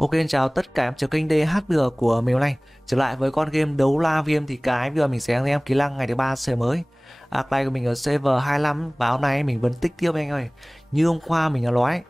Ok chào tất cả em chào kênh DHB của mình hôm nay. Trở lại với con game đấu la viêm thì cái video mình sẽ anh em ký lăng ngày thứ ba sẽ mới. Arclight của mình ở server 25 và hôm nay mình vẫn tích tiếp anh ơi. Như hôm qua mình đã nói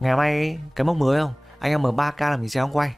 Ngày mai cái mốc mới không? Anh em mở 3k là mình sẽ không quay.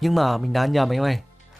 Nhưng mà mình đã nhầm anh ơi.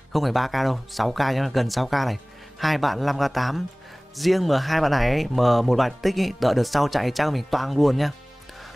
Không phải 3k đâu 6k nhá gần 6k này. Hai bạn 5k8 Riêng mà hai bạn này ấy, mà một bạn tích ấy, đợi đợt sau chạy chắc mình toang luôn nhá.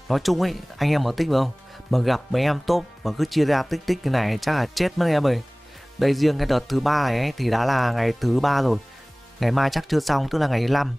Nói chung ấy anh em mở tích vào không? Mà gặp mấy em top mà cứ chia ra tích tích cái này chắc là chết mất em ơi. Đây riêng cái đợt thứ ba này ấy, thì đã là ngày thứ ba rồi. Ngày mai chắc chưa xong tức là ngày 5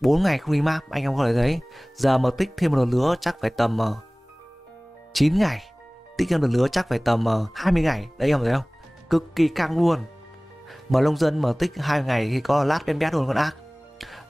4 ngày không đi map anh em có thể thấy. Giờ mà tích thêm một đợt lứa chắc phải tầm ờ, uh, 9 ngày. Tích thêm một đợt lứa chắc phải tầm ờ, uh, 20 ngày. Đấy em thấy không? Cực kỳ căng luôn. Mà nông dân mà tích hai ngày thì có lát bên bét luôn con ác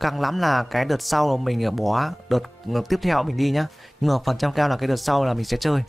căng lắm là cái đợt sau mình ờ, bỏ đợt ờ, tiếp theo mình đi nhá. Nhưng mà phần trăm cao là cái đợt sau là mình sẽ chơi.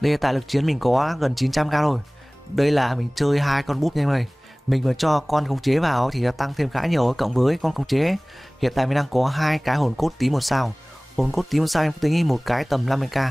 Đây tại lực chiến mình có gần 900k rồi đây là mình chơi hai con búp nha mọi người mình vừa cho con khống chế vào thì tăng thêm khá nhiều cộng với con khống chế. Hiện tại mình đang có hai cái hồn cốt tí một sao. Hồn cốt tí một sao em tính một cái tầm 50k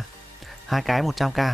hai cái 100k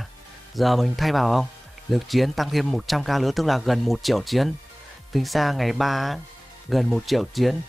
giờ mình thay vào không? Lực chiến tăng thêm 100k nữa, tức là gần 1 triệu chiến. Tính ra ngày 3 gần 1 triệu chiến,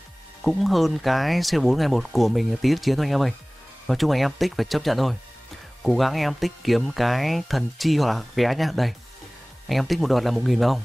cũng hơn cái C4 ngày 1 của mình tí chiến thôi anh em ơi. Nói chung anh em tích phải chấp nhận thôi. Cố gắng anh em tích kiếm cái thần chi hoặc là vé nhá. Đây, anh em tích một đợt là một nghìn phải không?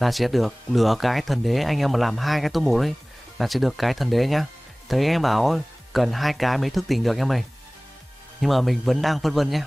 Là sẽ được lửa cái thần đế. Anh em mà làm hai cái top một đấy là sẽ được cái thần đế nhá. Thấy em bảo cần hai cái mới thức tỉnh được em ơi. Nhưng mà mình vẫn đang phân vân nhá.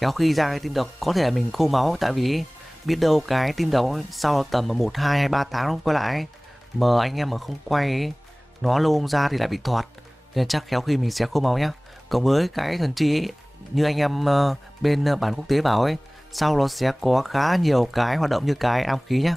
Kéo khi ra cái tim độc, có thể là mình khô máu tại vì biết đâu cái tim độc sau tầm một, hai hay ba tháng nó quay lại mà anh em mà không quay ấy, nó lâu ra thì lại bị thoạt nên chắc khéo khi mình sẽ khô máu nhá. Cộng với cái thần chi ấy, như anh em uh, bên ờ, uh, bản quốc tế bảo ấy sau nó sẽ có khá nhiều cái hoạt động như cái am khí nhá.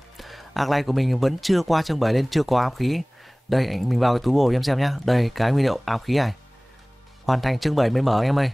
Arclight của mình vẫn chưa qua chương 7 nên chưa có am khí. Đây anh mình vào cái túi bồ em xem nhá. Đây cái nguyên liệu am khí này. Hoàn thành chương 7 mới mở anh em ơi.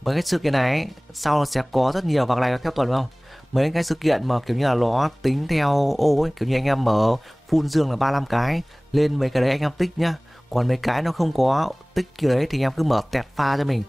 Với cái sự kiện này ấy, sau nó sẽ có rất nhiều vàng này theo tuần không? Mấy cái sự kiện mà kiểu như là nó tính theo ô ấy, kiểu như anh em mở full dương là 35 cái, lên mấy cái đấy anh em tích nhá. Còn mấy cái nó không có tích kiểu đấy thì anh em cứ mở tẹt pha cho mình.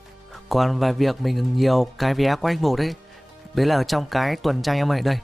Còn về việc mình nhiều, cái vé quanh một đấy đấy là ở trong cái tuần tra em ơi, đây.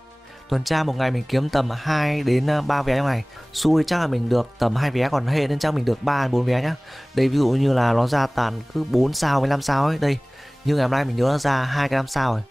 Tuần tra một ngày mình kiếm tầm 2 đến à, 3 vé trong ngày. Xui chắc là mình được tầm hai vé còn hệ nên chắc mình được 3 4 vé nhá. Đây ví dụ như là nó ra tàn cứ 4 sao với 5 sao ấy, đây. Nhưng ngày hôm nay mình nhớ nó ra hai cái 5 sao rồi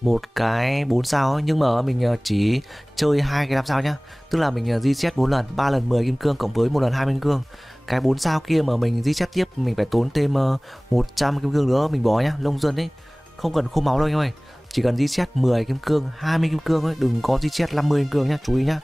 một cái 4 sao ấy, nhưng mà mình ờ, chỉ chơi hai cái 5 sao nhá. Tức là mình ờ, reset 4 lần 3 lần 10 kim cương cộng với một lần 20 kim cương. Cái 4 sao kia mà mình reset tiếp mình phải tốn thêm ờ, 100 kim cương nữa mình bỏ nhá lông dân ấy. Không cần khô máu đâu anh ơi. Chỉ cần reset 10 kim cương 20 kim cương ấy đừng có reset 50 kim cương nhá chú ý nhá.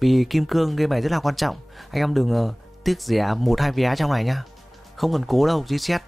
Vì kim cương game này rất là quan trọng. Anh em đừng uh, tiếc rẻ một hai vé trong này nhá. Không cần cố đâu reset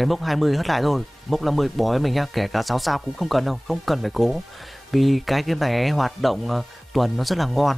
cái mốc 20 hất lại thôi mốc 50 bỏ với mình nhá kể cả 6 sao cũng không cần đâu không cần phải cố. Vì cái game này ấy, hoạt động uh, tuần nó rất là ngon.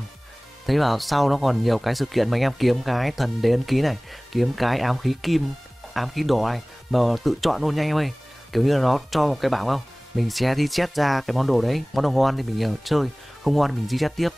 Thấy vào sau nó còn nhiều cái sự kiện mà anh em kiếm cái thần đến ký này kiếm cái ám khí kim ám khí đỏ này mà tự chọn luôn nhanh em ơi. Kiểu như là nó cho một cái bảng không? Mình sẽ đi xét ra cái món đồ đấy món đồ ngon thì mình ờ, chơi không ngon thì mình đi xét tiếp.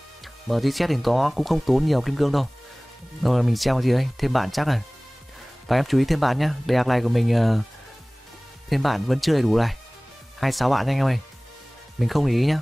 Mà đi xét thì nó cũng không tốn nhiều kim cương đâu. Rồi mình xem cái gì đây thêm bản chắc này và em chú ý thêm bạn nhé đề này của mình uh, thêm bạn vẫn chưa đầy đủ này. 26 bạn nha anh em ơi. Mình không ý nhá.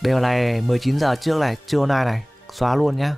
Đề này 19 giờ trước này trưa nay này xóa luôn nhá.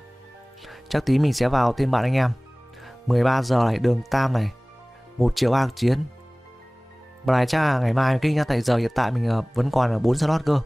Chắc tí mình sẽ vào thêm bạn anh em. 13 giờ này đường tam này. Một triệu ba chiến. Bài này chắc là ngày mai kinh nhá tại giờ hiện tại mình uh, vẫn còn là 4 slot cơ.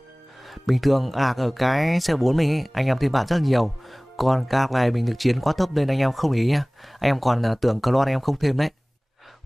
Bình thường à ở cái xe 4 mình ấy, anh em thêm bạn rất nhiều còn các này mình được chiến quá thấp nên anh em không ý nhá anh em còn à, tưởng clone anh em không thêm đấy.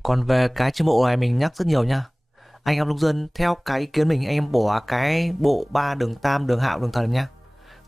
Còn về cái chiếc bộ này mình nhắc rất nhiều nha. Anh em nông dân, theo cái ý kiến mình, anh em bỏ cái bộ ba đường tam, đường hạo, đường thần nhá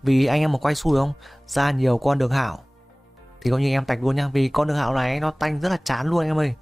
vì anh em mà quay xui không? Ra nhiều con đường hảo thì coi như em tạch luôn nha. Vì con đường hảo này nó tanh rất là chán luôn anh em ơi.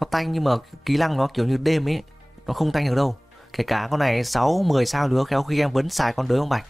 Nó tanh nhưng mà kỹ năng nó kiểu như đêm ấy, nó không tanh được đâu. Kể cả con này 6 10 sao nữa khéo khi em vẫn xài con đới ông bạch.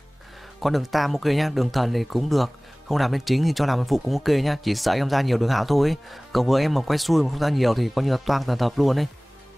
Con đường tam ok nhá, đường thần thì cũng được không làm bên chính thì cho làm bên phụ cũng ok nhá, chỉ sợ em ra nhiều đường hảo thôi ấy. cộng với em mà quay xui mà không ra nhiều thì coi như là toang tàn tập luôn ấy.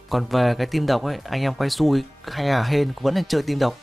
Còn về cái tim độc ấy, anh em quay xui hay là hên vẫn là chơi tim độc.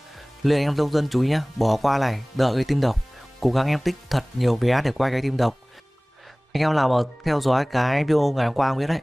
Nên anh em nông dân chú ý nhá, bỏ qua này, đợi cái tim độc. Cố gắng em tích thật nhiều vé để quay cái tim độc. Anh em nào mà theo dõi cái video ngày hôm qua không biết đấy.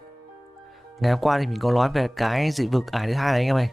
Ngày hôm qua thì mình có nói về cái dị vực ải thứ hai này anh em này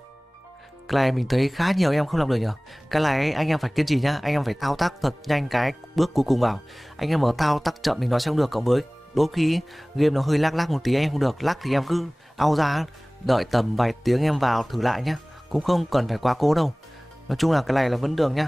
cái này mình thấy khá nhiều em không làm được nhở cái này anh em phải kiên trì nhá. Anh em phải thao tác thật nhanh cái bước cuối cùng vào. Anh em mở thao tác chậm thì nó sẽ không được, cộng với đôi khi game nó hơi lắc lắc một tí, anh em không được. Lắc thì em cứ ao ra, đợi tầm vài tiếng em vào thử lại nhá. Cũng không cần phải quá cố đâu. Nói chung là cái này là vẫn đường nhá.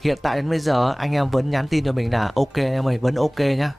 Hiện tại đến bây giờ, anh em vẫn nhắn tin cho mình là ok em ơi, vẫn ok nhá.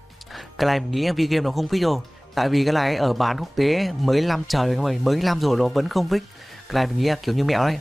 Cái này mình nghĩ em game nó không fix rồi tại vì cái này ở bán quốc tế mấy năm trời mấy năm rồi nó vẫn không fix cái này mình nghĩ là kiểu như mẹo đấy.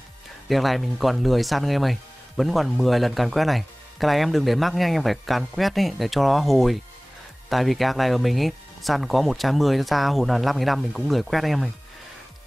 Điều này mình còn lười săn em ơi. Vẫn còn 10 lần càn quét này. Cái này em đừng để mắc nha em phải càn quét ấy, Để cho nó hồi. Tại vì cái này của mình ấy, Săn có 110 ra hồi là 5 cái năm, mình cũng lười quét em ơi.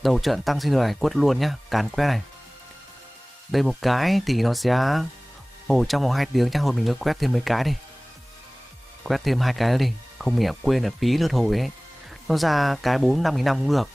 Đầu trận tăng sinh này quất luôn nhá, Càn quét này. Đây một cái thì nó sẽ Hồi trong vòng 2 tiếng, chắc hồi mình cứ quét thêm mấy cái đi. Quét thêm hai cái nữa đi, Không mình quên là phí lượt hồi ấy. Nó ra cái 4 5 năm cũng được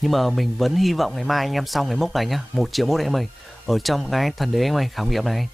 nhưng mà mình vẫn hy vọng ngày mai anh em xong cái mốc này nhá. Một triệu mốt em ơi. Ở trong cái thần đế anh em khảo nghiệm này.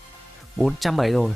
470 rồi.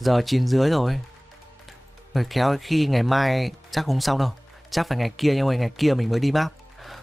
Giờ chín dưới rồi. Rồi khéo khi ngày mai chắc không xong đâu. Chắc phải ngày kia nhưng mà ngày kia mình mới đi map.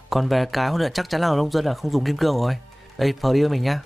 Còn về cái huấn luyện, chắc chắn là nông dân là không dùng kim cương rồi. Đây phờ đi mình nhá.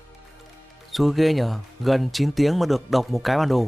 Xui ghê nhở gần 9 tiếng mà được đọc một cái bản đồ.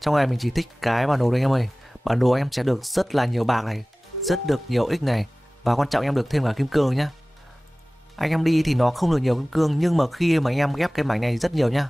Trong này mình chỉ thích cái bản đồ đây em ơi. Bản đồ em sẽ được rất là nhiều bạc này, rất được nhiều ích này và quan trọng em được thêm cả kim cương nhá. Anh em đi thì nó không được nhiều kim cương nhưng mà khi mà anh em ghép cái mảnh này rất nhiều nhá.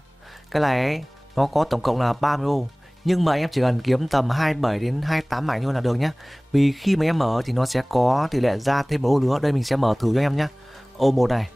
Cái này ấy, nó có tổng cộng là 30 ô. Nhưng mà anh em chỉ cần kiếm tầm 27 đến 28 mảnh thôi là được nhá. Vì khi mà em mở thì nó sẽ có tỷ lệ ra thêm một ô nữa. Đây mình sẽ mở thử cho anh em nhá. Ô một này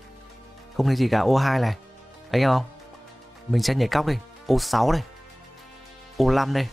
không thấy gì cả. Ô 2 này anh em không? Mình sẽ nhảy cóc đi. Ô 6 này ô 5 này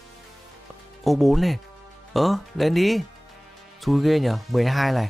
ô 4 này. Ớ lên đi. Xui ghê nhở. 12 này.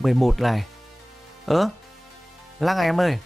11 này. Ơ Lăng em ơi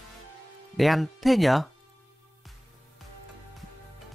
Đen thế nhở?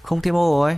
Không thêm ô rồi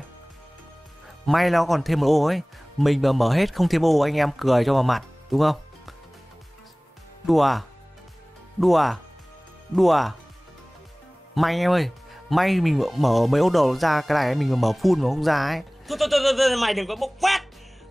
May nó còn thêm một ô ấy. Mình mà mở hết không thêm ô anh em cười cho vào mặt Đúng không? Đùa à? Đùa à? Đùa à? May em ơi May mình mở mấy ô đầu ra cái này mình mà mở full mà không ra ấy. Thôi thôi thôi, thôi mày đừng có bốc quét.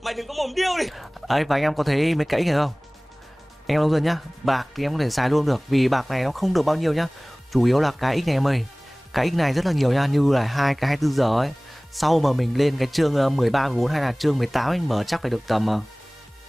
Mày đừng có mồm điêu đi. Ấy và anh em có thấy mấy cãi này không anh em nông dân nhá bạc thì em có thể xài luôn được vì bạc này nó không được bao nhiêu nhá. Chủ yếu là cái x này em ơi cái x này rất là nhiều nha như là hai cái 24 giờ ấy. Sau mà mình lên cái chương ờ, 13 14 hay là chương 18 anh mở chắc phải được tầm ờ,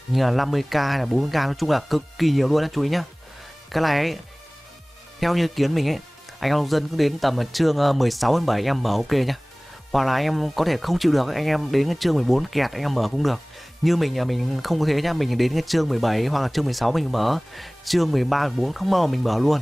như là 50k hay là 40k nói chung là cực kỳ nhiều luôn đó chú ý nhá. Cái này ấy, theo như kiến mình ấy anh em nông dân cứ đến tầm ờ, chương 16 17 em mở ok nhá hoặc là anh em có thể không chịu được, anh em đến cái chương 14 kẹt, anh em mở cũng được. Như mình là mình không có thế nhá, mình đến cái chương 17 hoặc là chương 16 mình mở. Chương 13 14 không bao mình mở luôn.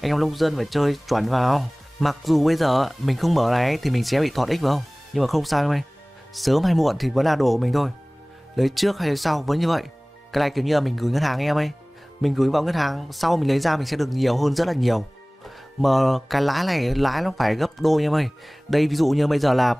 Anh em nông dân phải chơi chuẩn vào. Mặc dù bây giờ mình không mở này, thì mình sẽ bị thọt ích vào. Không nhưng mà không sao em ơi sớm hay muộn thì vẫn là đồ của mình thôi. Lấy trước hay lấy sau, vẫn như vậy. Cái này kiểu như là mình gửi ngân hàng em ấy mình gửi vào ngân hàng, sau mình lấy ra mình sẽ được nhiều hơn rất là nhiều mà cái lãi này, lãi nó phải gấp đôi em ơi đây ví dụ như bây giờ là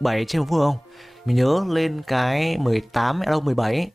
7 trên một phút không? Mình nhớ lên cái 18 đâu 17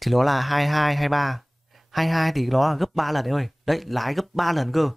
thì nó là 22 23 22 thì nó là gấp 3 lần em ơi đấy, lãi gấp 3 lần cơ.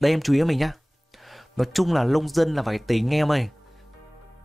Đây, em chú ý mình nhá. Nói chung là lông dân là phải tính em ơi.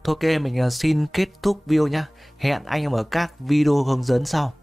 Thôi, ok, mình à, xin kết thúc video nhá. Hẹn anh em ở các video hướng dẫn sau.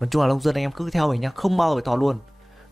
Nói chung là lông dân anh em cứ theo mình nhá, không bao giờ phải thọt luôn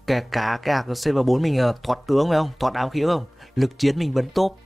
kể cả cái server 4 mình ờ, thoát tướng phải không? Thoát ám khí không? Lực chiến mình vẫn tốt.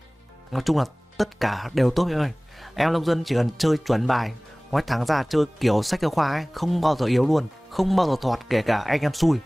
Nói chung là tất cả đều tốt em ơi. Em nông dân chỉ cần chơi chuẩn bài, nói tháng ra chơi kiểu sách giáo khoa ấy, không bao giờ yếu luôn, không bao giờ thoát. kể cả anh em xui.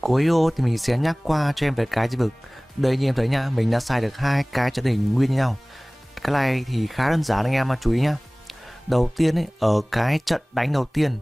Cuối ô thì mình sẽ nhắc qua cho em về cái chi vực. Đây như em thấy nha mình đã xài được hai cái trận hình nguyên nhau. Cái này thì khá đơn giản anh em mà chú ý nhá. Đầu tiên ấy, ở cái trận đánh đầu tiên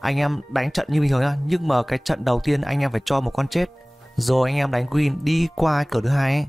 anh em đánh trận như bình thường nhá nhưng mà cái trận đầu tiên anh em phải cho một con chết. Rồi anh em đánh queen đi qua cửa thứ hai ấy.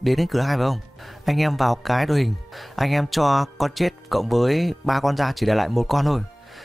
Đến đến cửa hai phải không? Anh em vào cái đội hình, anh em cho con chết cộng với ba con ra, chỉ để lại một con thôi.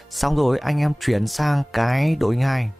Xong rồi anh em chuyển sang cái đội hình hai.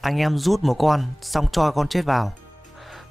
Anh em rút một con, xong cho con chết vào.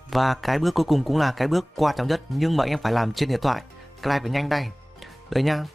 Và cái bước cuối cùng cũng là cái bước quan trọng nhất, nhưng mà anh em phải làm trên điện thoại. Cái này phải nhanh đây. Đấy nhá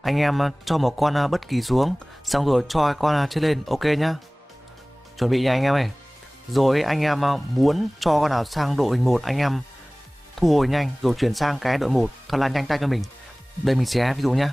anh em ờ, cho một con ờ, bất kỳ xuống, xong rồi cho con ờ, trên lên, ok nhá. Chuẩn bị nha anh em ơi. Rồi anh em muốn cho con nào sang đội hình một, anh em thu hồi nhanh, rồi chuyển sang cái đội một, thật là nhanh tay cho mình. Đây mình sẽ ví dụ nhá.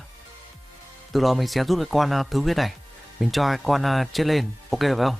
Từ đó mình sẽ rút cái con thứ huyết này, mình cho cái con chết lên, ok được phải không?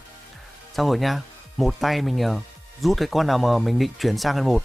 Xong rồi nha, một tay mình rút cái con nào mà mình định chuyển sang cái một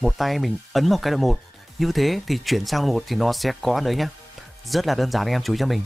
một tay mình ấn vào cái đội một. Như thế thì chuyển sang đội một thì nó sẽ có đấy nhá rất là đơn giản anh em chú ý cho mình.